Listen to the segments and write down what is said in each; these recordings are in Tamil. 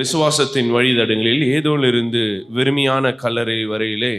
விசுவாசத்தின் வழிதடங்களில் ஏதோலிருந்து வெறுமையான கல்லறை வரையிலே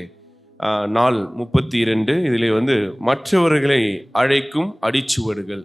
நாள் முப்பத்தி இரண்டு இதிலே வந்து மற்றவர்களை அழைக்கும் அடிச்சுவடுகள்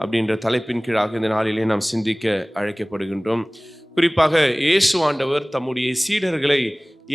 அப்படின்ற தலைப்பின் கீழாக இந்த நாளிலே நாம் சிந்திக்க அழைக்கப்படுகின்றோம். குறிப்பாக இயேசு ஆண்டவர் தம்முடைய சீடர்களை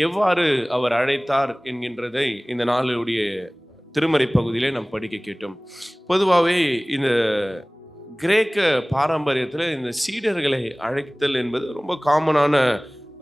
எவ்வாறு அவர் அழைத்தார் என்கின்றதை இந்த நாளுடைய திருமறை பகுதியிலே நாம் படிக்க கேட்டோம். பொதுவாகவே இந்த கிரேக்க பாரம்பரியத்தில் இந்த சீடர்களை அழைத்தல் என்பது ரொம்ப காமனான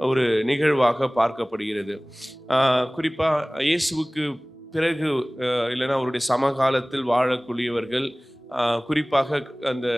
ஒரு நிகழ்வாக பார்க்கப்படுகிறது. குறிப்பாக இயேசுவுக்கு பிறகு இல்லைன்னா அவருடைய சமகாலத்தில் வாழக்கூடியவர்கள் குறிப்பாக அந்த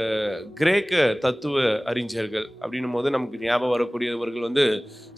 கிரேக்க தத்துவ அறிஞர்கள் அப்படின்னும் போது நமக்கு ஞாபகம் வரக்கூடியவர்கள் வந்து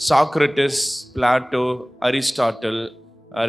Socrates Plato Aristotle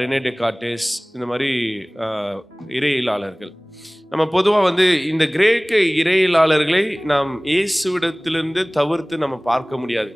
Rene Descartes இந்த மாதிரி இறையிலாளர்கள் இறையியலாளர்கள். நம்ம பொதுவாக வந்து இந்த கிரேக்க இறையியலாளர்களை நாம் இயேசுவிடத்திலிருந்து தவிர்த்து நம்ம பார்க்க முடியாது.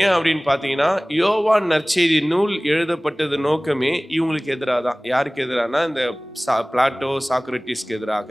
ஏன் அப்படின்னு பார்த்தீங்கன்னா யோவான் நற்செய்தி நூல் எழுதப்பட்டது நோக்கமே இவங்களுக்கு எதிராக தான். யாருக்கு எதிரானா இந்த சா பிளாட்டோ சாக்ரட்டிஸ்க்கு எதிராக.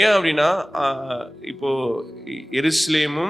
ஏன் அப்படின்னா இப்போது இப்போ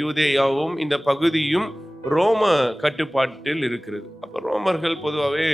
யூதேயாவும் இந்த பகுதியும் ரோம கட்டுப்பாட்டில் இருக்கிறது. அப்போ ரோமர்கள் பொதுவாகவே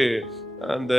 அந்த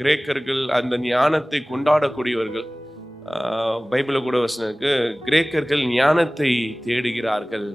கிரேக்கர்கள் அந்த ஞானத்தை கொண்டாடக்கூடியவர்கள். பைபிளில் கூட வசனம் இருக்கு கிரேக்கர்கள் ஞானத்தை தேடுகிறார்கள்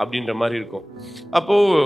அப்படின்ற மாதிரி இருக்கும். அப்போது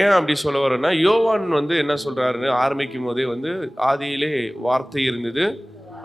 ஏன் அப்படி சொல்ல வரோன்னா யோவான் வந்து என்ன சொல்கிறாருன்னு ஆரம்பிக்கும் போதே வந்து ஆதியிலே வார்த்தை இருந்தது.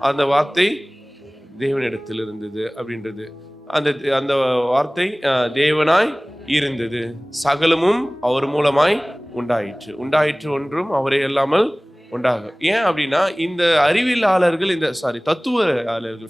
அந்த வார்த்தை தேவனிடத்தில் இருந்தது அப்படின்றது. அந்த அந்த வார்த்தை தேவனாய் இருந்தது. சகலமும் அவர் மூலமாய் உண்டாயிற்று. உண்டாயிற்று ஒன்றும் அவரே இல்லாமல் உண்டாகும் ஏன் அப்படின்னா இந்த அறிவியலாளர்கள் இந்த சாரி தத்துவ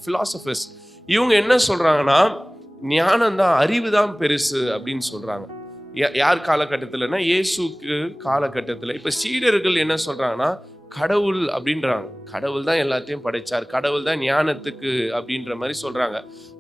பிலாசபர்ஸ் இவங்க என்ன சொல்றாங்கன்னா ஞானம் தான் அறிவு தான் பெருசு அப்படின்னு சொல்றாங்க. யா- யார் காலகட்டத்தில்னா இயேசுக்கு காலகட்டத்தில். இப்போ சீடர்கள் என்ன சொல்றாங்கன்னா கடவுள் அப்படின்றாங்க. கடவுள் தான் எல்லாத்தையும் படைச்சார். கடவுள் தான் ஞானத்துக்கு அப்படின்ற மாதிரி சொல்றாங்க.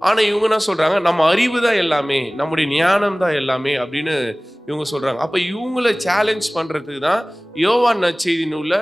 ஆனா இவங்க என்ன சொல்றாங்க? நம்ம அறிவு தான் எல்லாமே. நம்முடைய ஞானம் தான் எல்லாமே அப்படின்னு இவங்க சொல்றாங்க. அப்ப இவங்கள சேலஞ்ச் பண்றதுக்கு தான் யோவான் நச்செய்தி நூல்ல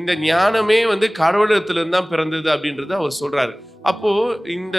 இந்த ஞானமே வந்து கடவுளத்திலிருந்து தான் பிறந்தது அப்படின்றத அவர் சொல்றாரு. அப்போ இந்த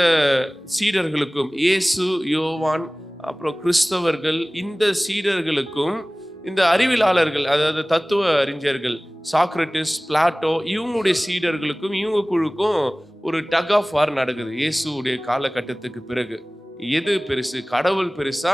சீடர்களுக்கும் இயேசு யோவான் அப்புறம் கிறிஸ்தவர்கள் இந்த சீடர்களுக்கும் இந்த அறிவியலாளர்கள் அதாவது தத்துவ அறிஞர்கள் சாக்ரட்டிஸ் பிளாட்டோ இவங்களுடைய சீடர்களுக்கும் இவங்க குழுக்கும் ஒரு டக் ஆஃப் வார் நடக்குது. இயேசுடைய காலகட்டத்துக்கு பிறகு. எது பெருசு? கடவுள் பெருசா?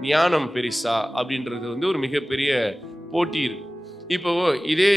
ஞானம் பெருசா? அப்படின்றது வந்து ஒரு மிகப்பெரிய போட்டி இருக்கு. இப்போ இதே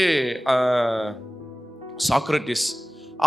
சாக்ரட்டிஸ்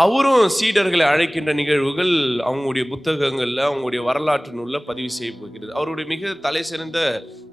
அவரும் சீடர்களை அழைக்கின்ற நிகழ்வுகள் அவங்களுடைய புத்தகங்களில் அவங்களுடைய வரலாற்று நூலில் பதிவு செய்யப்படுகிறது அவருடைய மிக தலை சிறந்த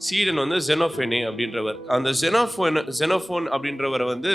சீடன் வந்து ஜெனோஃபெனே அப்படின்றவர். அந்த ஜெனோஃபோன் ஜெனோஃபோன் அப்படின்றவரை வந்து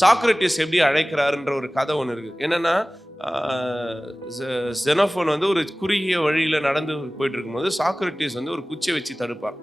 சாக்ரட்டிஸ் எப்படி அழைக்கிறாருன்ற ஒரு கதை ஒன்று இருக்குது என்னென்னா ஜெனோஃபோன் வந்து ஒரு குறுகிய வழியில் நடந்து போயிட்டு இருக்கும்போது சாக்ரட்டிஸ் வந்து ஒரு குச்சியை வச்சு தடுப்பார்.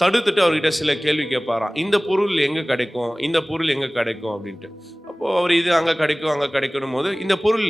தடுத்துட்டு அவர்கிட்ட சில கேள்வி கேட்பாராம். இந்த பொருள் எங்கே கிடைக்கும்? இந்த பொருள் எங்கே கிடைக்கும்? அப்படின்ட்டு. அப்போ அவர் இது அங்கே கிடைக்கும் அங்கே கிடைக்கணும் போது இந்த பொருள்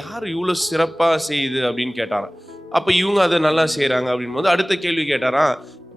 யார் இவ்வளோ சிறப்பாக செய்யுது அப்படின்னு கேட்டாராம். அப்போ இவங்க அதை நல்லா செய்கிறாங்க அப்படின் போது அடுத்த கேள்வி கேட்டாராம்.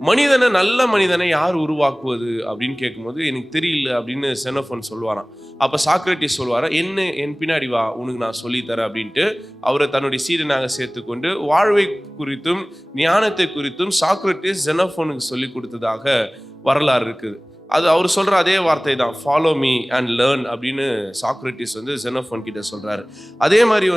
மனிதனை நல்ல மனிதனை யார் உருவாக்குவது அப்படின்னு கேட்கும்போது எனக்கு தெரியல அப்படின்னு செனோஃபோன் சொல்லுவாராம். அப்போ சாக்ரட்டிஸ் சொல்லுவாரா என்ன என் பின்னாடி வா உனக்கு நான் சொல்லித்தரேன் அப்படின்ட்டு அவரை தன்னுடைய சீடனாக சேர்த்துக்கொண்டு வாழ்வை குறித்தும் ஞானத்தை குறித்தும் சாக்ரட்டிஸ் ஜெனோஃபோனுக்கு சொல்லி கொடுத்ததாக வரலாறு இருக்குது. அது அவர் சொல்ற அதே வார்த்தை தான் ஃபாலோ மீ அண்ட் லேர்ன் அப்படின்னு சாக்ரட்டிஸ் வந்து ஜெனோஃபோன் கிட்ட சொல்றாரு. அதே மாதிரி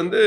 வந்து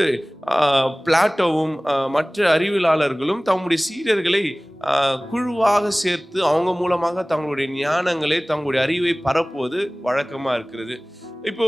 பிளாட்டோவும் மற்ற அறிவியலாளர்களும் தம்முடைய சீடர்களை குழுவாக சேர்த்து அவங்க மூலமாக தங்களுடைய ஞானங்களை தங்களுடைய அறிவை பரப்புவது வழக்கமாக இருக்கிறது. இப்போ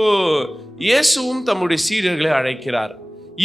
இயேசுவும் தம்முடைய சீடர்களை அழைக்கிறார்.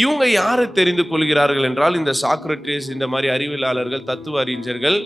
இவங்க யாரை தெரிந்து கொள்கிறார்கள் என்றால் இந்த சாக்ரட்டிஸ் இந்த மாதிரி அறிவியலாளர்கள் தத்துவ அறிஞர்கள்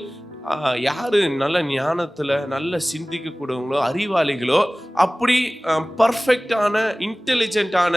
யாரு நல்ல ஞானத்தில் நல்ல சிந்திக்கக்கூடியவங்களோ அறிவாளிகளோ அப்படி பர்ஃபெக்டான இன்டெலிஜென்ட்டான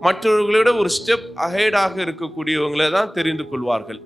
மற்றவர்களோட ஒரு ஸ்டெப் அஹேடாக இருக்கக்கூடியவங்களை தான் தெரிந்து கொள்வார்கள்.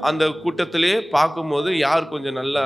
அந்த கூட்டத்திலே பார்க்கும்போது யார் கொஞ்சம் நல்லா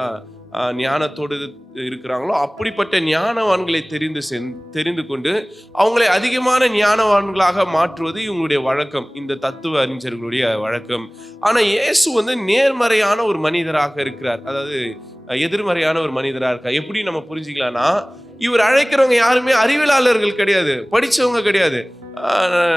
ஞானத்தோடு இருக்கிறாங்களோ அப்படிப்பட்ட ஞானவான்களை தெரிந்து சென்- தெரிந்து கொண்டு அவங்களை அதிகமான ஞானவான்களாக மாற்றுவது இவங்களுடைய வழக்கம். இந்த தத்துவ அறிஞர்களுடைய வழக்கம். ஆனால் இயேசு வந்து நேர்மறையான ஒரு மனிதராக இருக்கிறார். அதாவது எதிர்மறையான ஒரு மனிதராக இருக்கார். எப்படி நம்ம புரிஞ்சுக்கலாம்னா இவர் அழைக்கிறவங்க யாருமே அறிவியலாளர்கள் கிடையாது படிச்சவங்க கிடையாது.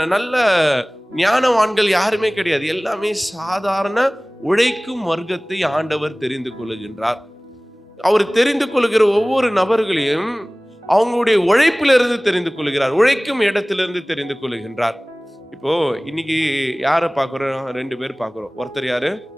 நல்ல ஞானவான்கள் யாருமே கிடையாது. எல்லாமே சாதாரண உழைக்கும் வர்க்கத்தை ஆண்டவர் தெரிந்து கொள்ளுகின்றார். அவர் தெரிந்து கொள்கிற ஒவ்வொரு நபர்களையும் அவங்களுடைய உழைப்பிலிருந்து தெரிந்து கொள்கிறார். உழைக்கும் இடத்திலிருந்து தெரிந்து கொள்கின்றார். இப்போ இன்னைக்கு யாரை பார்க்குறோம்? ரெண்டு பேர் பார்க்குறோம். ஒருத்தர் யாரு?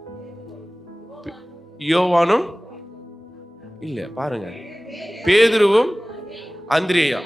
யோவானும் இல்லை பாருங்க. பேதுருவும் அந்திரேயா.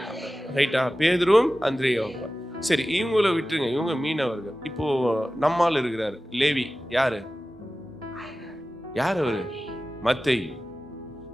ரைட்டா பேதுருவும் அந்திரேயாவும். சரி இவங்கள விட்டுருங்க. இவங்க மீனவர்கள். இப்போ நம்மால் இருக்கிறாரு. லேவி யாரு? யார் அவரு? மத்தை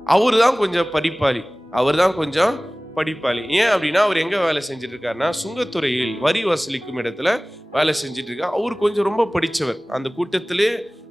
அவர் தான் கொஞ்சம் படிப்பாளி. அவர் தான் கொஞ்சம் படிப்பாளி. ஏன் அப்படின்னா அவர் எங்கே வேலை செஞ்சுட்டு இருக்காருன்னா சுங்கத்துறையில் வரி வசூலிக்கும் இடத்துல வேலை செஞ்சுட்டு இருக்கார் அவர் கொஞ்சம் ரொம்ப படித்தவர் அந்த கூட்டத்திலே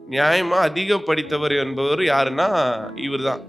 நியாயமாக அதிகம் படித்தவர் என்பவர் யாருன்னா இவர் தான்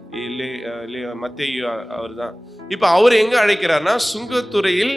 மத்திய அவர் தான் இப்போ அவர் எங்கே அழைக்கிறார்னா சுங்கத்துறையில்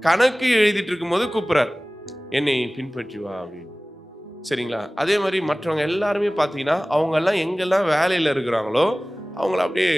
கணக்கு எழுதிட்டு இருக்கும்போது கூப்பிட்றார் என்னை பின்பற்றி வா அப்படின்னு. சரிங்களா? அதே மாதிரி மற்றவங்க எல்லாருமே பார்த்தீங்கன்னா அவங்கெல்லாம் எங்கெல்லாம் வேலையில் இருக்கிறாங்களோ அவங்கள அப்படியே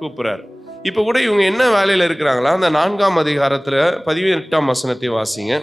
கூப்பிட்றாரு. இப்போ கூட இவங்க என்ன வேலையில் இருக்கிறாங்களா? அந்த நான்காம் அதிகாரத்தில் பதினெட்டாம் வசனத்தை வாசிங்க.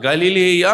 கலிலேயா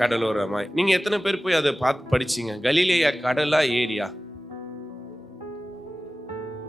கடலோரமாய். நீங்கள் எத்தனை பேர் போய் அதை பார்த்து படிச்சிங்க? கலிலேயா கடலா ஏரியா?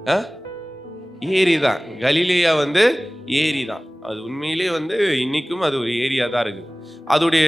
ஆ? ஏரி தான் கலிலேயா வந்து ஏரி தான் அது உண்மையிலே வந்து இன்றைக்கும் அது ஒரு ஏரியா தான் இருக்குது. அதோடைய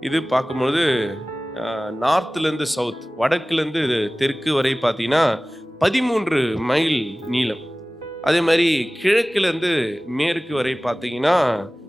இது பார்க்கும்பொழுது நார்த்துலேருந்து சவுத் வடக்குலேருந்து தெற்கு வரை பார்த்தீங்கன்னா பதிமூன்று மைல் நீளம். அதே மாதிரி கிழக்குலேருந்து மேற்கு வரை பார்த்தீங்கன்னா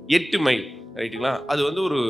எட்டு மைல் ரைட்டுங்களா அது வந்து ஒரு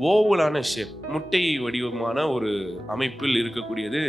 ஓவலான ஷேப் முட்டை வடிவமான ஒரு அமைப்பில் இருக்கக்கூடியது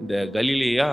இந்த கலிலேயா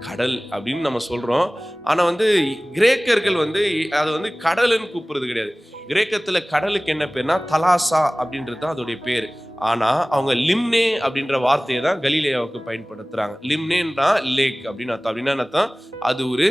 கடல் அப்படின்னு நம்ம சொல்கிறோம் ஆனால் வந்து கிரேக்கர்கள் வந்து அதை வந்து கடலுன்னு கூப்பிடுறது கிடையாது. கிரேக்கத்தில் கடலுக்கு என்ன பேர்னா தலாசா அப்படின்றது தான் அதோடைய பேர். ஆனால் அவங்க லிம்னே அப்படின்ற வார்த்தையை தான் கலீலியாவுக்கு பயன்படுத்துகிறாங்க லிம்னேன்னா லேக் அப்படின்னு அர்த்தம். அப்படின்னா என்ன அர்த்தம் அது ஒரு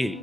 ஏரி.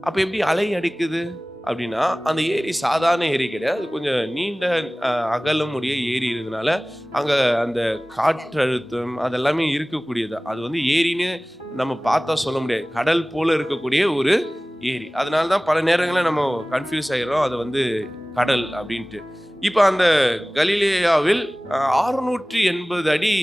அப்போ எப்படி அலை அடிக்குது? அப்படின்னா அந்த ஏரி சாதாரண ஏரி கிடையாது. அது கொஞ்சம் நீண்ட அகலமுடைய அகலம் உடைய ஏரி இருந்ததுனால அங்கே அந்த காற்றழுத்தம் அதெல்லாமே இருக்கக்கூடியது. அது வந்து ஏரின்னு நம்ம பார்த்தா சொல்ல முடியாது. கடல் போல் இருக்கக்கூடிய ஒரு ஏரி. அதனால தான் பல நேரங்களில் நம்ம கன்ஃபியூஸ் ஆகிறோம் அது வந்து கடல் அப்படின்ட்டு. இப்போ அந்த கலிலேயாவில் அறுநூற்றி எண்பது அடி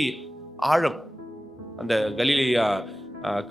ஆழம். அந்த கலிலேயா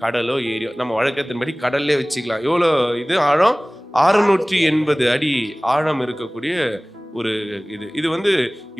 கடலோ ஏரியோ நம்ம வழக்கத்தின்படி கடல்லே வச்சுக்கலாம். எவ்வளோ இது ஆழம்? அறுநூற்றி எண்பது அடி ஆழம் இருக்கக்கூடிய ஒரு இது. இது வந்து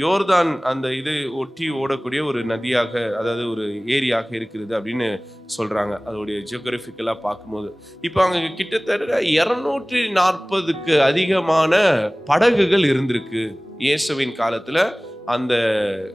யோர்தான் அந்த இது ஒட்டி ஓடக்கூடிய ஒரு நதியாக அதாவது ஒரு ஏரியாக இருக்கிறது அப்படின்னு சொல்கிறாங்க அதோடைய ஜியோகிராஃபிக்கலாக பார்க்கும்போது. இப்போ அங்கே கிட்டத்தட்ட இரநூற்றி நாற்பதுக்கு அதிகமான படகுகள் இருந்திருக்கு. இயேசுவின் காலத்தில் அந்த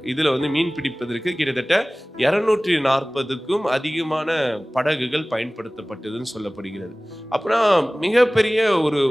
இதில் வந்து மீன் பிடிப்பதற்கு கிட்டத்தட்ட இரநூற்றி நாற்பதுக்கும் அதிகமான படகுகள் பயன்படுத்தப்பட்டதுன்னு சொல்லப்படுகிறது. அப்புறம் மிகப்பெரிய ஒரு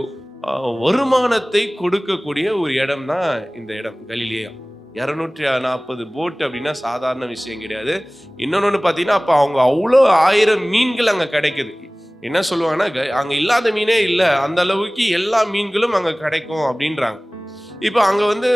வருமானத்தை கொடுக்கக்கூடிய ஒரு இடம் தான் இந்த இடம் கலிலேயா. இரநூற்றி நாற்பது போட் அப்படின்னா சாதாரண விஷயம் கிடையாது. இன்னொன்று பார்த்தீங்கன்னா அப்போ அவங்க அவ்வளோ ஆயிரம் மீன்கள் அங்கே கிடைக்குது. என்ன சொல்லுவாங்கன்னா க- இல்லாத மீனே இல்லை அந்த அளவுக்கு எல்லா மீன்களும் அங்கே கிடைக்கும் அப்படின்றாங்க. இப்போ அங்கே வந்து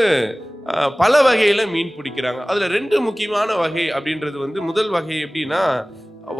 பல வகையில் மீன் பிடிக்கிறாங்க. அதில் ரெண்டு முக்கியமான வகை அப்படின்றது வந்து முதல் வகை எப்படின்னா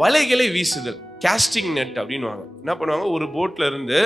வலைகளை வீசுதல் கேஸ்டிங் நெட் அப்படின்னுவாங்க. என்ன பண்ணுவாங்க? ஒரு போட்டில் இருந்து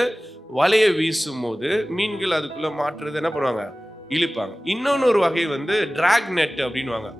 வலையை வீசும் போது மீன்கள் அதுக்குள்ளே மாற்றுறது என்ன பண்ணுவாங்க? இழுப்பாங்க. இன்னொன்று ஒரு வகை வந்து ட்ராக் நெட் அப்படின்னுவாங்க.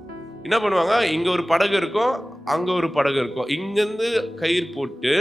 என்ன பண்ணுவாங்க? இங்கே ஒரு படகு இருக்கும் அங்கே ஒரு படகு இருக்கும். இங்கேருந்து கயிறு போட்டு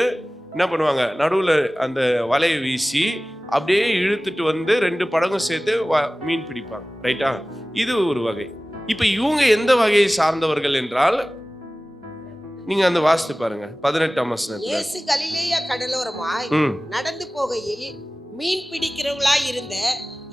என்ன பண்ணுவாங்க? நடுவில் அந்த வலையை வீசி அப்படியே இழுத்துட்டு வந்து ரெண்டு படகும் சேர்த்து மீன் பிடிப்பாங்க. ரைட்டா இது ஒரு வகை. இப்போ இவங்க எந்த வகையை சார்ந்தவர்கள் என்றால் நீங்க அந்த வாசித்து பாருங்க. பதினெட்டாம் வசனத்துல. இயேசு கலிலேயா கடலோரமாய் நடந்து போகையில் மீன் பிடிக்கிறவளாய் இருந்த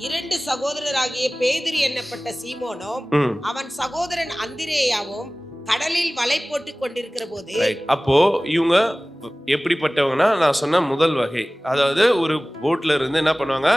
இரண்டு சகோதரராகிய பேதிரி எண்ணப்பட்ட சீமோனும் அவன் சகோதரன் அந்திரேயாவும் கடலில் வலை போட்டு கொண்டிருக்கிற போது அப்போ இவங்க எப்படிப்பட்டவங்கன்னா நான் சொன்ன முதல் வகை. அதாவது ஒரு போட்ல இருந்து என்ன பண்ணுவாங்க?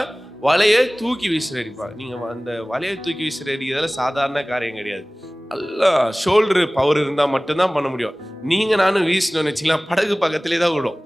வலையை தூக்கி வீசுற அடிப்பாங்க நீங்க அந்த வலையை தூக்கி வீசுற அடிக்கிறதுல சாதாரண காரியம் கிடையாது. நல்லா ஷோல்டரு பவர் இருந்தால் மட்டும்தான் பண்ண முடியும். நீங்கள் நானும் வீசணும்னு வச்சுக்கலாம் படகு பக்கத்திலே தான் விடும்.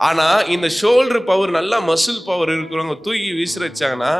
ஆனால் இந்த ஷோல்டர் பவர் நல்லா மசில் பவர் இருக்கிறவங்க தூக்கி வீசுற வச்சாங்கன்னா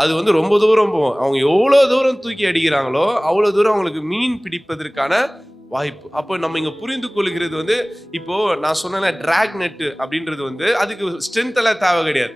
அது வந்து ரொம்ப தூரம் போகும். அவங்க எவ்வளோ தூரம் தூக்கி அடிக்கிறாங்களோ அவ்வளோ தூரம் அவங்களுக்கு மீன் பிடிப்பதற்கான வாய்ப்பு. அப்போ நம்ம இங்க புரிந்து கொள்கிறது வந்து இப்போ நான் சொன்னேன் டிராக் நெட் அப்படின்றது வந்து அதுக்கு ஸ்ட்ரென்த் எல்லாம் தேவை கிடையாது.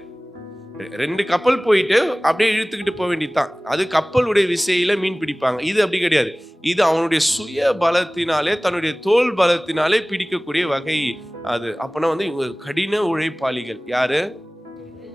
ரெண்டு கப்பல் போயிட்டு அப்படியே இழுத்துக்கிட்டு போக வேண்டியதுதான். அது கப்பலுடைய விசையில மீன் பிடிப்பாங்க. இது அப்படி கிடையாது. இது அவனுடைய சுய பலத்தினாலே தன்னுடைய தோல் பலத்தினாலே பிடிக்கக்கூடிய வகை அது. அப்பனா வந்து இவங்க கடின உழைப்பாளிகள். யாரு?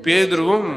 பேதுருவும்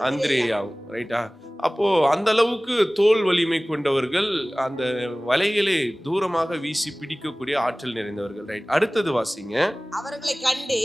அந்திரேயாவும். ரைட்டா அப்போ அந்த அளவுக்கு தோல் வலிமை கொண்டவர்கள் அந்த வலைகளை தூரமாக வீசி பிடிக்கக்கூடிய ஆற்றல் நிறைந்தவர்கள். ரைட் அடுத்தது வாசிங்க. அவர்களை கண்டு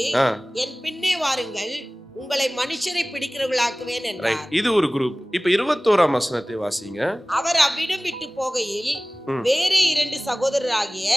என் பின்னே வாருங்கள் உங்களை மனுஷரை பிடிக்கிறவர்களாக்குவேன் என்றார். இது ஒரு குரூப் இப்ப இருபத்தோராம் வசனத்தை வாசிங்க. அவர் அவ்விடம் விட்டு போகையில். வேறே இரண்டு சகோதரராகிய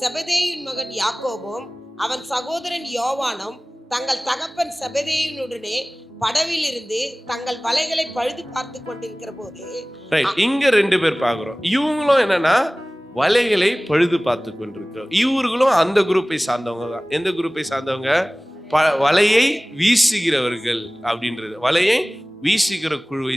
செபதேயின் மகன் யாக்கோபும் அவன் சகோதரன் யோவானும் தங்கள் தகப்பன் செபதேயினுடனே படவில் இருந்து தங்கள் வலைகளை பழுது பார்த்து கொண்டிருக்கிற போது ரைட் இங்க ரெண்டு பேர் பார்க்குறோம். இவங்களும் என்னன்னா வலைகளை பழுது பார்த்து கொண்டிருக்கிறோம். இவர்களும் அந்த குரூப்பை சார்ந்தவங்க தான். எந்த குரூப்பை சார்ந்தவங்க? ப- வலையை வீசுகிறவர்கள் அப்படின்றது. வலையை வீசுகிற குழுவை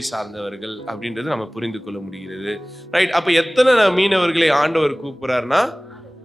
சார்ந்தவர்கள் அப்படின்றது நம்ம புரிந்து கொள்ள முடிகிறது. ரைட் அப்ப எத்தனை மீனவர்களை ஆண்டவர் கூப்பிடுறாருன்னா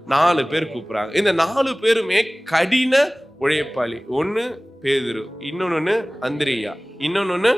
நாலு பேர் கூப்பிடுறாங்க. இந்த நாலு பேருமே கடின உழைப்பாளி. ஒன்னு பேதுரு. இன்னொன்னு அந்திரியா. இன்னொன்னு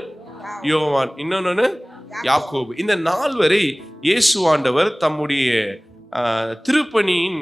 யோவான். இன்னொன்னு யாக்கோபு. இந்த நால்வரை இயேசு ஆண்டவர் தம்முடைய திருப்பணியின்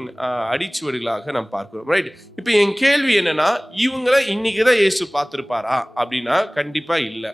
அடிச்சுவடுகளாக நாம் பார்க்கிறோம். ரைட் இப்போ என் கேள்வி என்னன்னா இவங்கள இன்னைக்கு தான் இயேசு பார்த்திருப்பாரா? அப்படின்னா கண்டிப்பா இல்லை.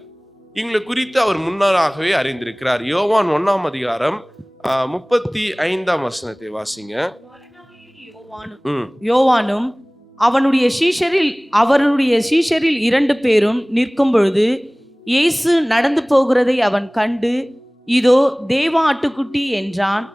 இவங்களை குறித்து அவர் முன்னராகவே அறிந்திருக்கிறார். யோவான் ஒன்னாம் அதிகாரம் முப்பத்தி ஐந்தாம் வசனத்தை வாசிங்க. யோவானும் அவனுடைய சீஷரில் அவருடைய சீஷரில் இரண்டு பேரும் நிற்கும் பொழுது இயேசு நடந்து போகிறதை அவன் கண்டு இதோ தேவ ஆட்டுக்குட்டி என்றான்.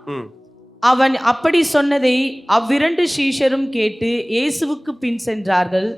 அவன் அப்படி சொன்னதை அவ்விரண்டு சீஷரும் கேட்டு இயேசுவுக்கு பின் சென்றார்கள்.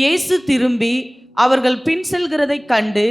இயேசு திரும்பி அவர்கள் பின் செல்கிறதைக் கண்டு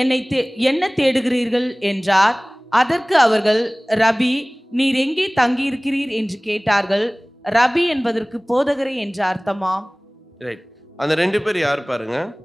என்னை தே என்ன தேடுகிறீர்கள்? என்றார். அதற்கு அவர்கள் ரபி நீர் எங்கே தங்கியிருக்கிறீர்? என்று கேட்டார்கள். ரபி என்பதற்கு போதகரே என்று அர்த்தமாம் ரைட் அந்த ரெண்டு பேர் யார் பாருங்க?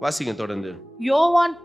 வாசிங்க தொடர்ந்து. யோவான்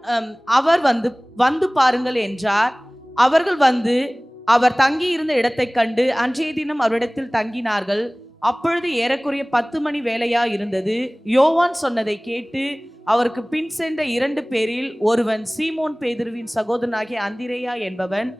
அவர் வந்து வந்து பாருங்கள் என்றார். அவர்கள் வந்து அவர் தங்கியிருந்த இடத்தைக் கண்டு அன்றைய தினம் அவரிடத்தில் தங்கினார்கள். அப்பொழுது ஏறக்குறைய பத்து மணி வேலையா இருந்தது. யோவான் சொன்னதை கேட்டு அவருக்கு பின் சென்ற இரண்டு பேரில் ஒருவன் சீமோன் பேதுருவின் சகோதரனாகிய அந்திரேயா என்பவன்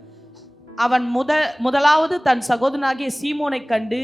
அவன் முத முதலாவது தன் சகோதரனாகிய சீமோனை கண்டு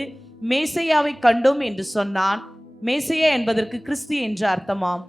மேசையாவை கண்டோம் என்று சொன்னான். மேசையா என்பதற்கு கிறிஸ்து என்று அர்த்தமாம்.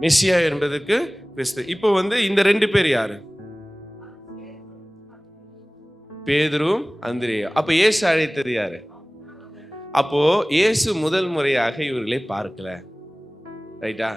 மெஸ்ஸியா என்பதற்கு கிறிஸ்து. இப்போ வந்து இந்த ரெண்டு பேர் யாரு? பேதரும் அந்திரியா. அப்ப இயேசு அழைத்தது யாரு? அப்போ இயேசு முதல் முறையாக இவர்களை பார்க்கல. ரைட்டா?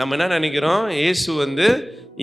நம்ம என்ன நினைக்கிறோம்? இயேசு வந்து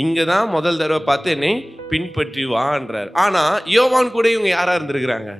இங்கே தான் முதல் தடவை பார்த்து என்னை பின்பற்றி வான்றார் ஆனால் யோவான் கூட இவங்க யாராக இருந்திருக்கிறாங்க?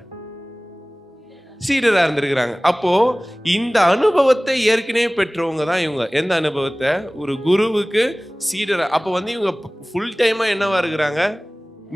சீடராக இருந்திருக்கிறாங்க. அப்போது இந்த அனுபவத்தை ஏற்கனவே பெற்றவங்க தான் இவங்க. எந்த அனுபவத்தை? ஒரு குருவுக்கு சீடராக அப்போ வந்து இவங்க ஃபுல் டைமாக என்னவா இருக்கிறாங்க?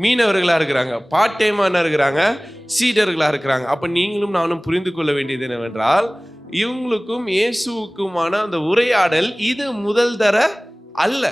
மீனவர்களாக இருக்கிறாங்க. பார்ட் டைமாக என்ன இருக்கிறாங்க? சீடர்களாக இருக்கிறாங்க. அப்போ நீங்களும் நானும் புரிந்து கொள்ள வேண்டியது என்னவென்றால் இவங்களுக்கும் இயேசுவுக்குமான அந்த உரையாடல் இது முதல் தர அல்ல.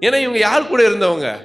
ஏன்னா இவங்க யார் கூட இருந்தவங்க?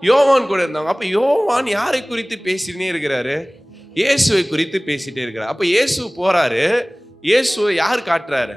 யோவான் கூட இருந்தவங்க. அப்ப யோவான் யாரை குறித்து பேசினே இருக்கிறாரு? இயேசுவை குறித்து பேசிட்டே இருக்கிறார். அப்ப இயேசு போறாரு. இயேசுவை யார் காட்டுறாரு?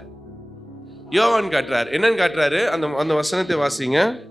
யோவான் காட்டுறாரு. என்னன்னு காட்டுறாரு? அந்த அந்த வசனத்தை வாசிங்க.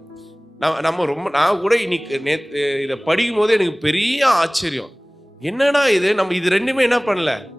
நம்ம நம்ம ரொம்ப நான் கூட இன்னைக்கு நேத்து இதை படிக்கும் போது எனக்கு பெரிய ஆச்சரியம். என்னடா இது? நம்ம இது ரெண்டுமே என்ன பண்ணல?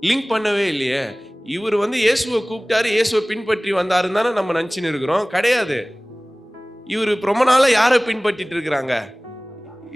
லிங்க் பண்ணவே இல்லையே. இவர் வந்து இயேசுவை கூப்பிட்டாரு. இயேசுவை பின்பற்றி வந்தாருன்னு தானே நம்ம நினச்சின்னு இருக்கிறோம். கிடையாது. இவர் ரொம்ப நாளா யாரை பின்பற்றிட்டு இருக்கிறாங்க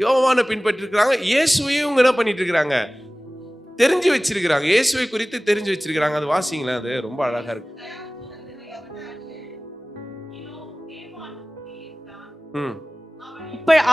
யோவானை பின்பற்றி இருக்கிறாங்க இயேசுவையும் இவங்க என்ன பண்ணிட்டு இருக்கிறாங்க தெரிஞ்சு வச்சிருக்கிறாங்க. இயேசுவை குறித்து தெரிஞ்சு வச்சிருக்கிறாங்க. அது வாசிங்களேன் அது ரொம்ப அழகா இருக்கு.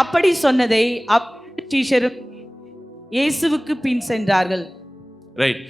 அப்படி சொன்னதை அப் டீச்சரும் இயேசுவுக்கு பின் சென்றார்கள். ரைட்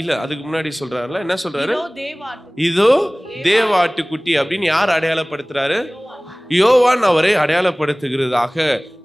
இல்ல அதுக்கு முன்னாடி சொல்றாருல என்ன சொல்றாரு? இதோ தேவாட்டு. இதோ தேவாட்டுக்குட்டி அப்படின்னு யார் அடையாளப்படுத்துறாரு? யோவான் அவரை அடையாளப்படுத்துகிறதாக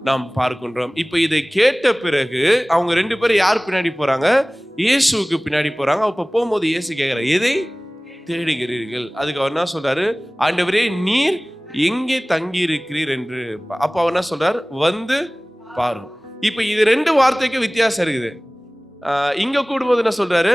நாம் பார்க்கின்றோம். இப்போ இதை கேட்ட பிறகு அவங்க ரெண்டு பேரும் யார் பின்னாடி போறாங்க? இயேசுவுக்கு பின்னாடி போறாங்க. அப்போ போகும்போது இயேசு கேட்குற எதை தேடுகிறீர்கள்? அதுக்கு அவர் என்ன சொல்றாரு? ஆண்டவரே நீர் எங்கே தங்கி இருக்கிறீர் என்று. அப்ப அவர் என்ன சொல்றார்? வந்து பாரும். இப்போ இது ரெண்டு வார்த்தைக்கு வித்தியாசம் இருக்குது. இங்கே இங்க கூடும்போது என்ன சொல்றாரு?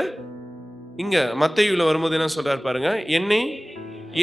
இங்க மத்தையுள்ள வரும்போது என்ன சொல்றாரு பாருங்க? என்னை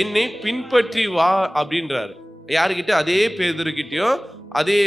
என்னை பின்பற்றி வா அப்படின்றாரு. யாருக்கிட்ட அதே பேதர்கிட்டயும் அதே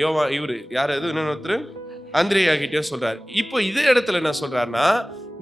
யோவா இவரு யார் அது? இன்னொருத்தர் அந்திரேயா கிட்டயோ சொல்றாரு. இப்போ இதே இடத்துல என்ன சொல்றாருன்னா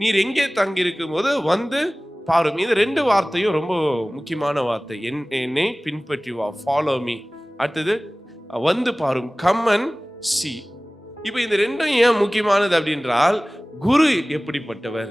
நீர் எங்கே தங்கி இருக்கும்போது வந்து பாரும். இது ரெண்டு வார்த்தையும் ரொம்ப முக்கியமான வார்த்தை. என் என்னை பின்பற்றி வா ஃபாலோ மீ அடுத்தது வந்து பாரும் கம்மன் சி இப்போ இந்த ரெண்டும் ஏன் முக்கியமானது அப்படின்றால் குரு எப்படிப்பட்டவர்?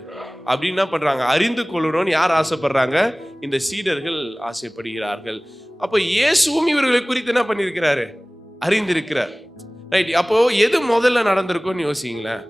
அப்படின்னு என்ன பண்றாங்க? அறிந்து கொள்ளணும்னு யார் ஆசைப்படுறாங்க? இந்த சீடர்கள் ஆசைப்படுகிறார்கள். அப்போ இயேசுவும் இவர்களை குறித்து என்ன பண்ணியிருக்கிறாரு? அறிந்திருக்கிறார். ரைட் அப்போ எது முதல்ல நடந்திருக்கும்னு யோசிங்களேன்.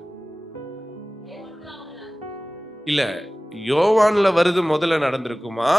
இல்ல யோவான்ல வருது முதல்ல நடந்திருக்குமா?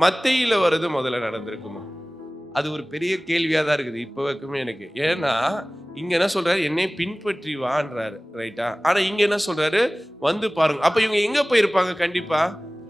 மத்தையில வருது முதல்ல நடந்திருக்குமா? அது ஒரு பெரிய கேள்வியா தான் இருக்குது இப்போ வரைக்குமே எனக்கு. ஏன்னா இங்க என்ன சொல்றாரு? என்னை பின்பற்றி வான்றாரு ரைட்டா ஆனா இங்க என்ன சொல்றாரு? வந்து பாருங்க. அப்ப இவங்க எங்க போயிருப்பாங்க? கண்டிப்பா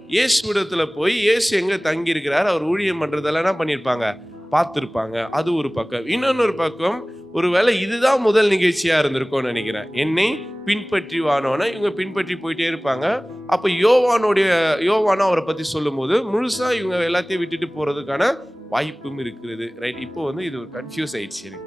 இயேசு இடத்துல போய் இயேசு எங்கே தங்கி இருக்கிறார் அவர் ஊழியம் பண்ணுறதெல்லாம் என்ன பண்ணியிருப்பாங்க? பார்த்துருப்பாங்க. அது ஒரு பக்கம். இன்னொன்று பக்கம் ஒருவேளை இதுதான் முதல் நிகழ்ச்சியாக இருந்திருக்கும்னு நினைக்கிறேன். என்னை பின்பற்றி வானோன்னா இவங்க பின்பற்றி போயிட்டே இருப்பாங்க. அப்போ யோவானுடைய யோவானா அவரை பற்றி சொல்லும்போது முழுசாக இவங்க எல்லாத்தையும் விட்டுட்டு போகிறதுக்கான வாய்ப்பும் இருக்கிறது. ரைட் இப்போ வந்து இது ஒரு கன்ஃபியூஸ் ஆயிடுச்சு எனக்கு.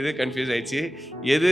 எது கன்ஃபியூஸ் ஆயிடுச்சு? எது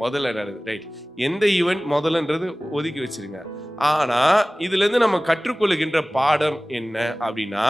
முதல்ல நடந்தது? ரைட் எந்த ஈவெண்ட் முதல்லன்றது ஒதுக்கி வச்சிருங்க. ஆனால் இதுலேருந்து நம்ம கற்றுக்கொள்கின்ற பாடம் என்ன அப்படின்னா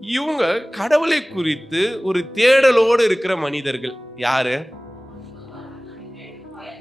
இவங்க கடவுளை குறித்து ஒரு தேடலோடு இருக்கிற மனிதர்கள். யாரு?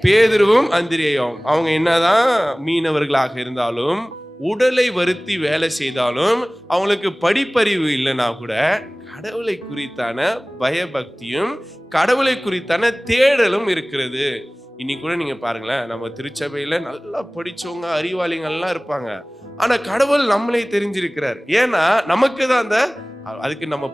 பேதுருவும் அந்திரேயும். அவங்க என்னதான் மீனவர்களாக இருந்தாலும் உடலை வருத்தி வேலை செய்தாலும் அவங்களுக்கு படிப்பறிவு இல்லைன்னா கூட கடவுளை குறித்தான பயபக்தியும் கடவுளை குறித்தான தேடலும் இருக்கிறது. இன்னைக்கு கூட நீங்க பாருங்களேன் நம்ம திருச்சபையில நல்லா படிச்சவங்க அறிவாளிகள்லாம் இருப்பாங்க. ஆனா கடவுள் நம்மளே தெரிஞ்சிருக்கிறார். ஏன்னா நமக்கு தான் அந்த அதுக்கு நம்ம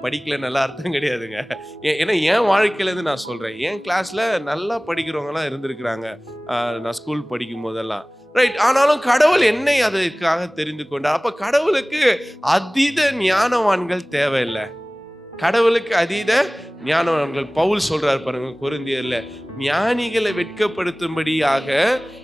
படிக்கல நல்லா அர்த்தம் கிடையாதுங்க. ஏ- ஏன்னா என் வாழ்க்கையிலேருந்து நான் சொல்றேன். என் கிளாஸ்ல நல்லா படிக்கிறவங்கலாம் இருந்திருக்கிறாங்க. நான் ஸ்கூல் படிக்கும் போதெல்லாம். ரைட் ஆனாலும் கடவுள் என்னை அதற்காக தெரிந்து கொண்டார். அப்ப கடவுளுக்கு அதீத ஞானவான்கள் தேவையில்லை. கடவுளுக்கு அதீத ஞானவான்கள் பவுல் சொல்றாரு பாருங்க குருந்தியர்ல ஞானிகளை வெட்கப்படுத்தும்படியாக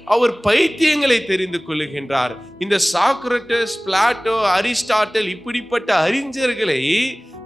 அவர் பைத்தியங்களை தெரிந்து கொள்ளுகின்றார். இந்த சாக்ரட்டஸ் பிளாட்டோ அரிஸ்டாட்டல் இப்படிப்பட்ட அறிஞர்களை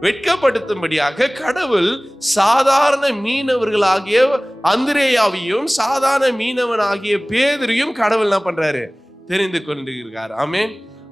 வெட்கப்படுத்தும்படியாக கடவுள் சாதாரண மீனவர்களாகிய அந்திரேயாவையும் சாதாரண மீனவன் ஆகிய பேதரையும் கடவுள் என்ன பண்றாரு? தெரிந்து கொண்டிருக்கிறார். ஆமே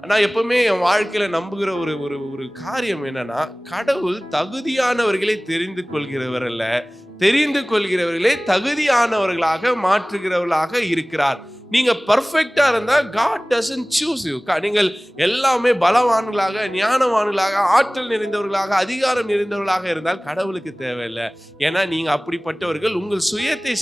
நான் எப்பவுமே என் வாழ்க்கையில நம்புகிற ஒரு ஒரு ஒரு காரியம் என்னன்னா கடவுள் தகுதியானவர்களை தெரிந்து கொள்கிறவர் அல்ல. தெரிந்து கொள்கிறவர்களை தகுதியானவர்களாக மாற்றுகிறவர்களாக இருக்கிறார். நீங்க பர்ஃபெக்டா இருந்தா காட் டசன் சூஸ் யூ நீங்கள் எல்லாமே பலவான்களாக ஞானவான்களாக ஆற்றல் நிறைந்தவர்களாக அதிகாரம் நிறைந்தவர்களாக இருந்தால் கடவுளுக்கு தேவையில்லை. ஏன்னா நீங்க அப்படிப்பட்டவர்கள் உங்கள் சுயத்தை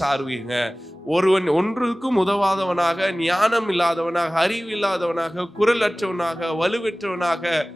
சார்வீங்க. ஒருவன் ஒன்றுக்கும் உதவாதவனாக ஞானம் இல்லாதவனாக அறிவு இல்லாதவனாக குரலற்றவனாக வலுவற்றவனாக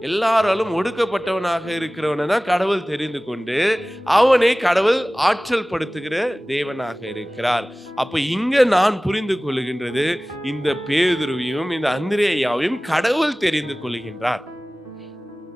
எல்லாராலும் ஒடுக்கப்பட்டவனாக இருக்கிறவனை தான் கடவுள் தெரிந்து கொண்டு அவனை கடவுள் ஆற்றல் படுத்துகிற தேவனாக இருக்கிறார். அப்ப இங்க நான் புரிந்து கொள்ளுகின்றது இந்த பேதுருவையும் இந்த அந்திரேயாவையும் கடவுள் தெரிந்து கொள்கின்றார்.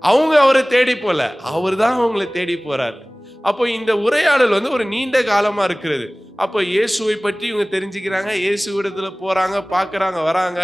அவங்க அவரை தேடி போல அவர் தான் அவங்களை தேடி போறார். அப்போ இந்த உரையாடல் வந்து ஒரு நீண்ட காலமாக இருக்கிறது. அப்போ இயேசுவை பற்றி இவங்க தெரிஞ்சுக்கிறாங்க இயேசு இடத்துல போகிறாங்க பார்க்குறாங்க வராங்க.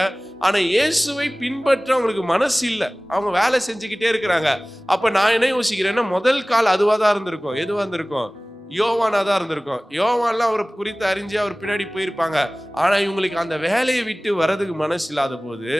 ஆனால் இயேசுவை பின்பற்ற அவங்களுக்கு மனசு இல்லை. அவங்க வேலை செஞ்சுக்கிட்டே இருக்கிறாங்க. அப்போ நான் என்ன யோசிக்கிறேன்னா முதல் கால் அதுவாக தான் இருந்திருக்கும். எதுவாக இருந்திருக்கும்? யோவானா தான் இருந்திருக்கும். யோவான்லாம் அவரை குறித்து அறிஞ்சு அவர் பின்னாடி போயிருப்பாங்க. ஆனால் இவங்களுக்கு அந்த வேலையை விட்டு வர்றதுக்கு மனசு இல்லாத போது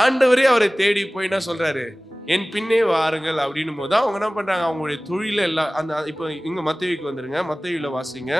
ஆண்டவரே அவரை தேடி போய் என்ன சொல்கிறாரு என் பின்னே வாருங்கள் அப்படின்னும் போது அவங்க என்ன பண்றாங்க? அவங்களுடைய தொழில எல்லாம் அந்த இப்போ இங்க மத்தவிக்கு வந்துருங்க. மத்தவியில வாசிங்க.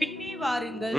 பின்னே வாருங்கள்.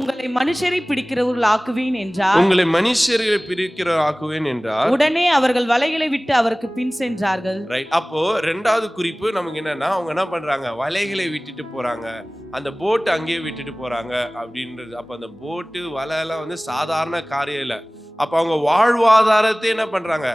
உங்களை மனுஷரை பிடிக்கிறவர்கள் ஆக்குவேன் என்றார். உங்களை மனுஷர்களை பிரிக்கிற ஆக்குவேன் என்றார். உடனே அவர்கள் வலைகளை விட்டு அவருக்கு பின் சென்றார்கள். ரைட் அப்போ ரெண்டாவது குறிப்பு நமக்கு என்னன்னா அவங்க என்ன பண்றாங்க? வலைகளை விட்டுட்டு போறாங்க. அந்த போட் அங்கேயே விட்டுட்டு போறாங்க அப்படின்றது. அப்ப அந்த போட்டு வலை எல்லாம் வந்து சாதாரண காரியம் இல்லை அப்ப அவங்க வாழ்வாதாரத்தை என்ன பண்றாங்க?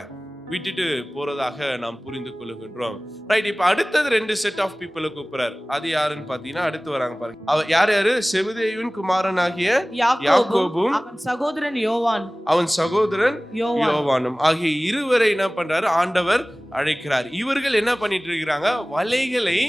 விட்டுட்டு போறதாக நாம் புரிந்து கொள்ளுகின்றோம் ரைட் இப்ப அடுத்தது ரெண்டு செட் ஆஃப் பீப்புளை கூப்பிடுறாரு. அது யாருன்னு பாத்தீங்கன்னா அடுத்து வராங்க பாருங்க. அவ யார் யாரு? செபுதேவின் குமாரன் ஆகிய யாக்கோபும் சகோதரன் யோவான். அவன் சகோதரன் யோவான். யோவானும். ஆகிய இருவரை என்ன பண்றாரு? ஆண்டவர் அழைக்கிறார். இவர்கள் என்ன பண்ணிட்டு இருக்கிறாங்க? வலைகளை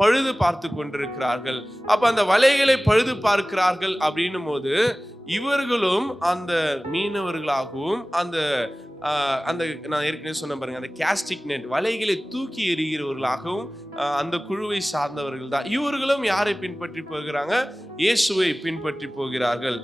பழுது பார்த்து கொண்டிருக்கிறார்கள். அப்ப அந்த வலைகளை பழுது பார்க்கிறார்கள் அப்படின்னும் போது இவர்களும் அந்த மீனவர்களாகவும் அந்த அந்த நான் ஏற்கனவே சொன்ன பாருங்க அந்த கேஸ்டிக் நெட் வலைகளை தூக்கி எறிகிறவர்களாகவும் அந்த குழுவை சார்ந்தவர்கள் தான். இவர்களும் யாரை பின்பற்றி போகிறாங்க? இயேசுவை பின்பற்றி போகிறார்கள்.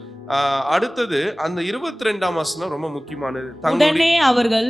அடுத்தது அந்த இருபத்தி ரெண்டாம் வசனம் ரொம்ப முக்கியமானது. உடனே அவர்கள்.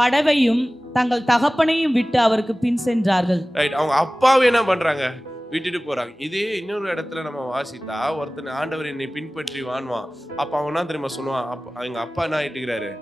படவையும் தங்கள் தகப்பனையும் விட்டு அவருக்கு பின் சென்றார்கள். ரைட் அவங்க அப்பாவை என்ன பண்றாங்க? விட்டுட்டு போறாங்க. இதே இன்னொரு இடத்துல நம்ம வாசித்தா ஒருத்தன் ஆண்டவர் என்னை பின்பற்றி வான்வான். அப்ப அவன் என்ன தெரியுமா சொல்லுவான்? அப்ப எங்க அப்பா என்ன ஆயிட்டுக்கிறாரு?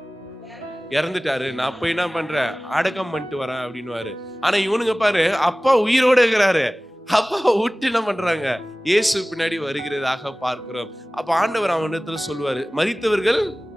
இறந்துட்டாரு. நான் போய் என்ன பண்றேன்? அடக்கம் பண்ணிட்டு வரேன் அப்படின்னுவாரு. ஆனா இவனுங்க பாரு அப்பா உயிரோடு இருக்கிறாரு. அப்பா விட்டு என்ன பண்றாங்க? இயேசு பின்னாடி வருகிறதாக பார்க்கிறோம். அப்ப ஆண்டவர் அவனிடத்துல சொல்லுவாரு மரித்தவர்கள்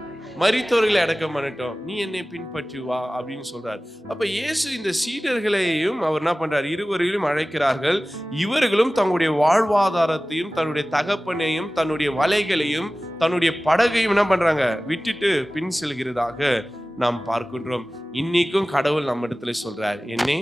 மரித்தவர்களை அடக்கம் பண்ணட்டும். நீ என்னை பின்பற்றி வா அப்படின்னு சொல்றாரு. அப்ப இயேசு இந்த சீடர்களையும் அவர் என்ன பண்றார்? இருவரையும் அழைக்கிறார்கள். இவர்களும் தங்களுடைய வாழ்வாதாரத்தையும் தன்னுடைய தகப்பனையும் தன்னுடைய வலைகளையும் தன்னுடைய படகையும் என்ன பண்றாங்க? விட்டுட்டு பின் செல்கிறதாக நாம் பார்க்கின்றோம். இன்னைக்கும் கடவுள் நம்ம இடத்துல சொல்றார் என்னை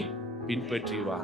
பின்பற்றி வா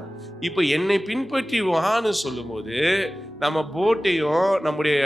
இப்போ என்னை பின்பற்றி வான்னு சொல்லும்போது நம்ம போட்டையும் நம்முடைய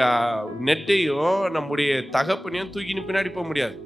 நெட்டையும் நம்முடைய தகப்பனையும் தூக்கின்னு பின்னாடி போக முடியாது.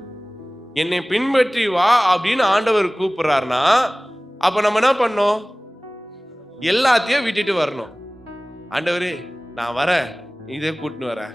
என்னை பின்பற்றி வா அப்படின்னு ஆண்டவர் கூப்பிடுறாருனா அப்போ நம்ம என்ன பண்ணோம்? எல்லாத்தையும் விட்டுட்டு வரணும். ஆண்டவரே நான் வரேன். இதே கூட்டின்னு வரேன்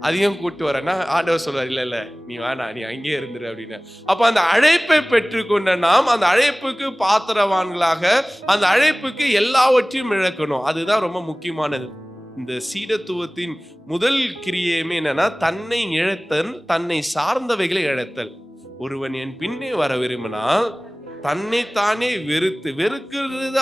அதையும் கூட்டு வரேன்னா ஆண்டவர் சொல்வார் இல்லை இல்லை நீ வேணா நீ அங்கேயே இருந்துரு அப்படின்னு. அப்போ அந்த அழைப்பை பெற்றுக்கொண்ட நாம் அந்த அழைப்புக்கு பாத்திரவான்களாக அந்த அழைப்புக்கு எல்லாவற்றையும் இழக்கணும். அதுதான் ரொம்ப முக்கியமானது. இந்த சீடத்துவத்தின் முதல் கிரியையுமே என்னன்னா தன்னை இழத்தல் தன்னை சார்ந்தவைகளை இழத்தல். ஒருவன் என் பின்னே வர விரும்பினால் தன்னைத்தானே வெறுத்து வெறுக்கிறது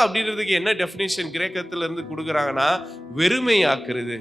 அப்படின்றதுக்கு என்ன டெஃபினேஷன் கிரேக்கத்துல இருந்து கொடுக்குறாங்கன்னா வெறுமையாக்குறது.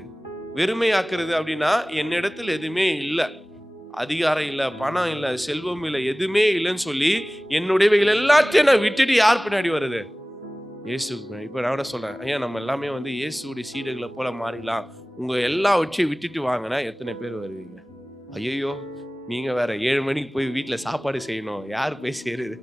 வெறுமையாக்குறது அப்படின்னா என்னிடத்தில் எதுவுமே இல்லை. அதிகாரம் இல்லை பணம் இல்லை செல்வம் இல்லை எதுவுமே இல்லைன்னு சொல்லி என்னுடையவைகள் எல்லாத்தையும் நான் விட்டுட்டு யார் பின்னாடி வருது? இயேசுக்கு பின்னாடி இப்போ நான் கூட சொல்கிறேன் ஐயா நம்ம எல்லாமே வந்து இயேசுடைய சீடர்களை போல மாறிடலாம். உங்க எல்லாவற்றையும் விட்டுட்டு வாங்கினா எத்தனை பேர் வருவீங்க? ஐயோ நீங்கள் வேற ஏழு மணிக்கு போய் வீட்டில் சாப்பாடு செய்யணும். யார் போய் சேருது?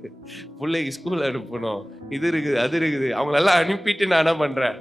பிள்ளைக்கு ஸ்கூல் அனுப்பணும். இது இருக்குது அது இருக்குது. அவங்களெல்லாம் அனுப்பிட்டு நான் என்ன பண்ணுறேன்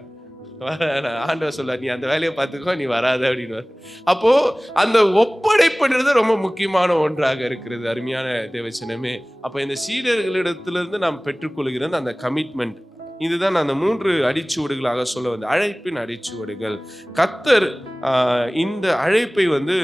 ஆண்டவர் சொல்ல நீ அந்த வேலையை பார்த்துக்கோ நீ வராத அப்படின்னு அப்போ அந்த ஒப்படைப்புன்றது ரொம்ப முக்கியமான ஒன்றாக இருக்கிறது. அருமையான தேவச்சனமே. அப்போ இந்த சீடர்களிடத்திலிருந்து நாம் பெற்றுக்கொள்கிறது அந்த கமிட்மெண்ட் இதுதான் அந்த மூன்று அடிச்சுவடுகளாக சொல்ல வந்து அழைப்பின் அடிச்சுவடுகள். கத்தர் இந்த அழைப்பை வந்து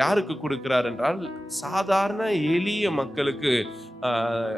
யாருக்கு கொடுக்கிறார் என்றால் சாதாரண எளிய மக்களுக்கு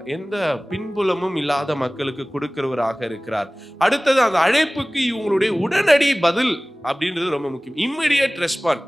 எந்த பின்புலமும் இல்லாத மக்களுக்கு கொடுக்கிறவராக இருக்கிறார். அடுத்தது அந்த அழைப்புக்கு இவங்களுடைய உடனடி பதில் அப்படின்றது ரொம்ப முக்கியம். இம்மிடியட் ரெஸ்பாண்ட்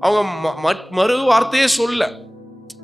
அவங்க ம- மறு வார்த்தையே சொல்ல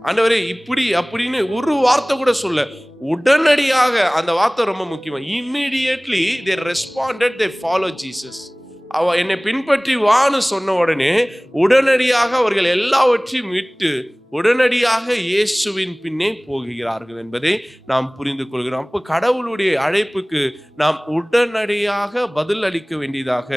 ஆண்டவரே இப்படி அப்படின்னு ஒரு வார்த்தை கூட சொல்ல உடனடியாக அந்த வார்த்தை ரொம்ப முக்கியம். Immediately they responded they follow Jesus அவ என்னை பின்பற்றி வான்னு சொன்ன உடனே உடனடியாக அவர்கள் எல்லாவற்றையும் விட்டு உடனடியாக இயேசுவின் பின்னே போகிறார்கள் என்பதை நாம் புரிந்து கொள்கிறோம். அப்போ கடவுளுடைய அழைப்புக்கு நாம் உடனடியாக பதில் அளிக்க வேண்டியதாக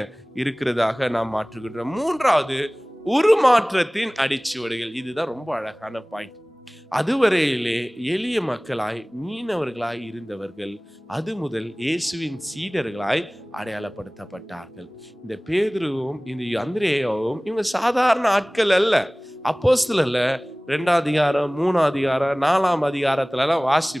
இருக்கிறதாக நாம் மாற்றுகின்றோம். மூன்றாவது உருமாற்றத்தின் அடிச்சுவடுகள். இதுதான் ரொம்ப அழகான பாயிண்ட் அதுவரையிலே எளிய மக்களாய் மீனவர்களாய் இருந்தவர்கள் அது முதல் இயேசுவின் சீடர்களாய் அடையாளப்படுத்தப்பட்டார்கள். இந்த பேதுருவும் இந்த அந்திரேயாவும் இவங்க சாதாரண ஆட்கள் அல்ல. அப்போஸ்தலர் அல்ல. ரெண்டாம் அதிகாரம் மூணாம் அதிகாரம் நாலாம் அதிகாரத்துலலாம் வாசிப்பாருங்களேன் வாசி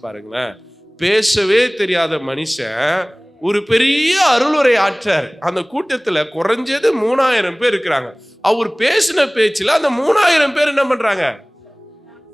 பாருங்களேன். பேசவே தெரியாத மனுஷன் ஒரு பெரிய அருளுரை ஆற்றார். அந்த கூட்டத்தில் குறைஞ்சது மூணாயிரம் பேர் இருக்கிறாங்க. அவர் பேசின பேச்சில் அந்த மூணாயிரம் பேர் என்ன பண்ணுறாங்க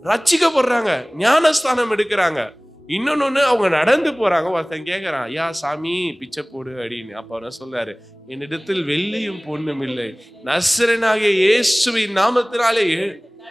ரச்சிக்கப்படுறாங்க ஞானஸ்தானம் எடுக்கிறாங்க. இன்னொன்னு அவங்க நடந்து போறாங்க. ஒருத்தன் கேட்கறான் ஐயா சாமி பிச்சை போடு அப்படின்னு. அப்ப அவர் சொல்றாரு என்னிடத்தில் வெள்ளியும் பொண்ணும் இல்லை. நசரனாகிய இயேசுவின் நாமத்தினாலே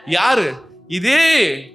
யாரு? இதே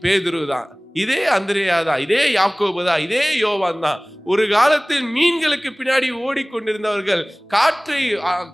பேதுரு தான் இதே அந்திரேயா தான். இதே யாக்கோபு தான். இதே யோவான் தான். ஒரு காலத்தில் மீன்களுக்கு பின்னாடி ஓடிக்கொண்டிருந்தவர்கள் காற்றை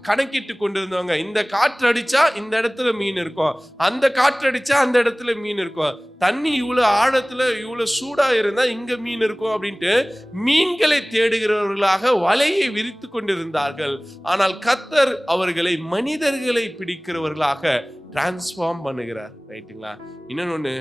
கணக்கிட்டு கொண்டிருந்தவங்க. இந்த காற்று அடிச்சா இந்த இடத்துல மீன் இருக்கும். அந்த காற்று அடிச்சா அந்த இடத்துல மீன் இருக்கும். தண்ணி இவ்வளோ ஆழத்துல இவ்வளோ சூடா இருந்தா இங்க மீன் இருக்கும் அப்படின்ட்டு மீன்களை தேடுகிறவர்களாக வலையை விரித்து கொண்டிருந்தார்கள். ஆனால் கத்தர் அவர்களை மனிதர்களை பிடிக்கிறவர்களாக டிரான்ஸ்ஃபார்ம் பண்ணுகிறார். ரைட்டுங்களா இன்னொன்னு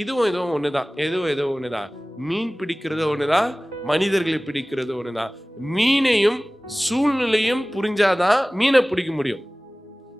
இதுவும் இதுவும் ஒன்று தான் எதுவும் எதுவும் ஒன்று தான் மீன் பிடிக்கிறது ஒண்ணுதான் மனிதர்களை பிடிக்கிறது ஒண்ணுதான். மீனையும் சூழ்நிலையும் புரிஞ்சாதான் மீனை பிடிக்க முடியும்.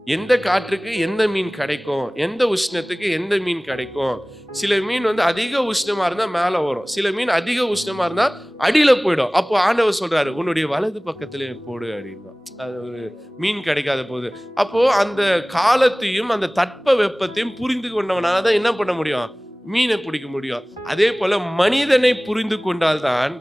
எந்த காற்றுக்கு எந்த மீன் கிடைக்கும் எந்த உஷ்ணத்துக்கு எந்த மீன் கிடைக்கும். சில மீன் வந்து அதிக உஷ்ணமா இருந்தா மேலே வரும். சில மீன் அதிக உஷ்ணமா இருந்தா அடியில போயிடும். அப்போ ஆண்டவர் சொல்றாரு உன்னுடைய வலது பக்கத்துல போடு அப்படின்னா. அது ஒரு மீன் கிடைக்காத போது. அப்போ அந்த காலத்தையும் அந்த தட்ப வெப்பத்தையும் புரிந்து கொண்டவனால தான் என்ன பண்ண முடியும்? மீனை பிடிக்க முடியும். அதே போல மனிதனை புரிந்து கொண்டால்தான்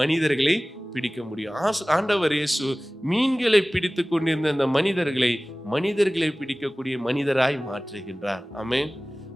மனிதர்களை பிடிக்க முடியும். ஆண்டவர் இயேசு மீன்களை பிடித்து கொண்டிருந்த அந்த மனிதர்களை மனிதர்களை பிடிக்கக்கூடிய மனிதராய் மாற்றுகின்றார். ஆமே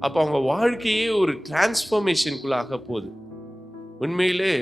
அப்போ அவங்க வாழ்க்கையே ஒரு டிரான்ஸ்ஃபர்மேஷனுக்குள்ளாக போகுது. உண்மையிலே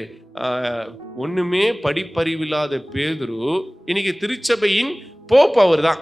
ஒன்றுமே ஒண்ணுமே படிப்பறிவில்லாத பேதுரு இன்னைக்கு திருச்சபையின் போப் அவர் தான்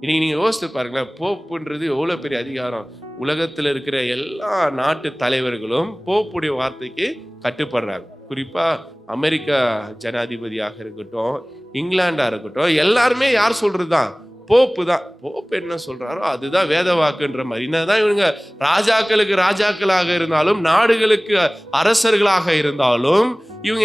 இன்னைக்கு நீங்க யோசித்து பாருங்களேன் போப்புன்றது எவ்வளோ பெரிய அதிகாரம். உலகத்தில் இருக்கிற எல்லா நாட்டு தலைவர்களும் போப்புடைய வார்த்தைக்கு கட்டுப்படுறாங்க. குறிப்பாக அமெரிக்கா ஜனாதிபதியாக இருக்கட்டும் இங்கிலாண்டாக இருக்கட்டும் எல்லாருமே யார் சொல்றதுதான்? போப்பு தான் போப்பு என்ன சொல்கிறாரோ அதுதான் வேத வாக்குன்ற மாதிரி. என்னதான் இவங்க ராஜாக்களுக்கு ராஜாக்களாக இருந்தாலும் நாடுகளுக்கு அரசர்களாக இருந்தாலும் இவங்க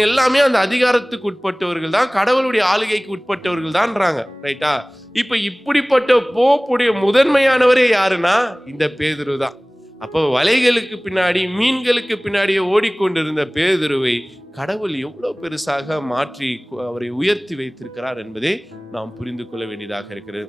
எல்லாமே அந்த அதிகாரத்துக்கு உட்பட்டவர்கள் தான் கடவுளுடைய ஆளுகைக்கு உட்பட்டவர்கள் தான்றாங்க. ரைட்டா இப்போ இப்படிப்பட்ட போப்புடைய முதன்மையானவரே யாருன்னா இந்த பேதுரு தான் அப்போ வலைகளுக்கு பின்னாடி மீன்களுக்கு பின்னாடியே ஓடிக்கொண்டிருந்த பேதுருவை கடவுள் எவ்வளோ பெருசாக மாற்றி அவரை உயர்த்தி வைத்திருக்கிறார் என்பதை நாம் புரிந்து கொள்ள வேண்டியதாக இருக்கிறது.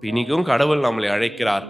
இனிக்கும் கடவுள் நம்மளை அழைக்கிறார்.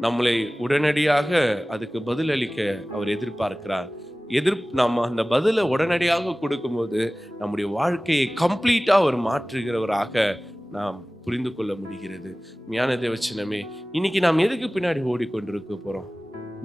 நம்மளை உடனடியாக அதுக்கு பதிலளிக்க அவர் எதிர்பார்க்கிறார். எதிர் நம்ம அந்த பதிலை உடனடியாக கொடுக்கும்போது நம்முடைய வாழ்க்கையை கம்ப்ளீட்டாக அவர் மாற்றுகிறவராக நாம் புரிந்து கொள்ள முடிகிறது. ஞான தேவச்சனமே இன்னைக்கு நாம் எதுக்கு பின்னாடி ஓடிக்கொண்டிருக்க போறோம்?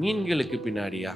மீன்களுக்கு பின்னாடியா?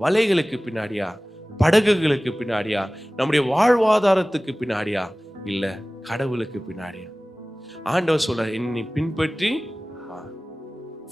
வலைகளுக்கு பின்னாடியா? படகுகளுக்கு பின்னாடியா? நம்முடைய வாழ்வாதாரத்துக்கு பின்னாடியா? இல்ல கடவுளுக்கு பின்னாடியா? ஆண்டவர் சொல்ற என்னை பின்பற்றி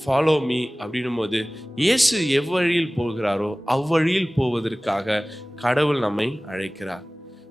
ஃபாலோ மீ அப்படின்னும் போது இயேசு எவ்வழியில் போகிறாரோ அவ்வழியில் போவதற்காக கடவுள் நம்மை அழைக்கிறார்.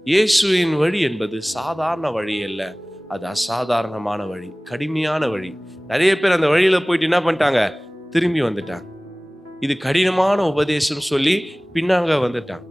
இயேசுவின் வழி என்பது சாதாரண வழி அல்ல. அது அசாதாரணமான வழி கடுமையான வழி. நிறைய பேர் அந்த வழியில் போயிட்டு என்ன பண்ணிட்டாங்க? திரும்பி வந்துட்டாங்க. இது கடினமான உபதேசம் சொல்லி பின்னாங்க வந்துட்டாங்க.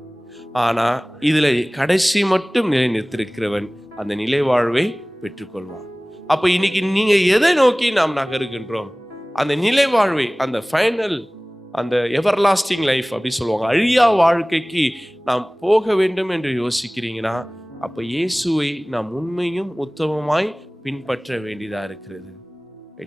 ஆனால் இதில் கடைசி மட்டும் நிலை நிறுத்திருக்கிறவன் அந்த நிலை வாழ்வை பெற்றுக்கொள்வான். அப்போ இன்னைக்கு நீங்கள் எதை நோக்கி நாம் நகருகின்றோம்? அந்த நிலை வாழ்வை அந்த ஃபைனல் அந்த எவர்லாஸ்டிங் லைஃப் அப்படி சொல்லுவாங்க. அழியா வாழ்க்கைக்கு நாம் போக வேண்டும் என்று யோசிக்கிறீங்கன்னா அப்போ இயேசுவை நாம் உண்மையும் உத்தமமாய் பின்பற்ற வேண்டியதாக இருக்கிறது.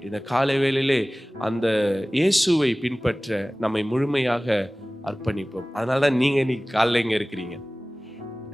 இந்த காலை வேளையிலே அந்த இயேசுவை பின்பற்ற நம்மை முழுமையாக அர்ப்பணிப்போம். அதனால தான் நீங்கள் இன்னைக்கு காலைல இங்கே இருக்கிறீங்க.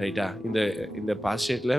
ரைட்டா இந்த இந்த பாஸ்டேட்டில்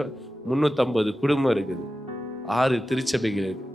முந்நூற்றம்பது குடும்பம் இருக்குது. ஆறு திருச்சபைகள் இருக்கு.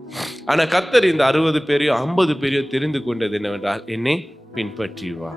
ஆனால் கத்தர் இந்த அறுபது பேரையோ ஐம்பது பேரையோ தெரிந்து கொண்டது என்னவென்றால் என்னை பின்பற்றி வா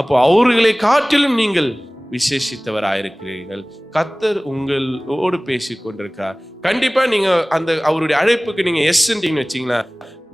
அப்போ அவர்களை காட்டிலும் நீங்கள் விசேஷித்தவராயிருக்கிறீர்கள். கத்தர் உங்களோடு பேசி கொண்டிருக்கிறார் கண்டிப்பாக நீங்கள் அந்த அவருடைய அழைப்புக்கு நீங்கள் எஸ்ன்றீங்கன்னு வச்சீங்களா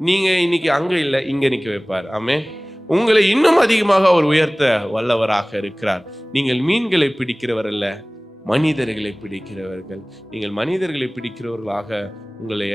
நீங்கள் இன்னைக்கு அங்கே இல்லை இங்கே நிற்க வைப்பார். ஆமே உங்களை இன்னும் அதிகமாக அவர் உயர்த்த வல்லவராக இருக்கிறார். நீங்கள் மீன்களை பிடிக்கிறவர் அல்ல மனிதர்களை பிடிக்கிறவர்கள். நீங்கள் மனிதர்களை பிடிக்கிறவர்களாக உங்களை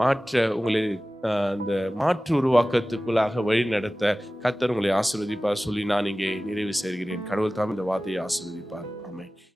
மாற்ற உங்களை அந்த மாற்று உருவாக்கத்துக்குள்ளாக வழி நடத்த கத்தர் உங்களை ஆசிர்வதிப்பார். சொல்லி நான் இங்கே நிறைவு செய்கிறேன். கடவுள் தாம் இந்த வார்த்தையை ஆசிர்வதிப்பார். ஆமென்.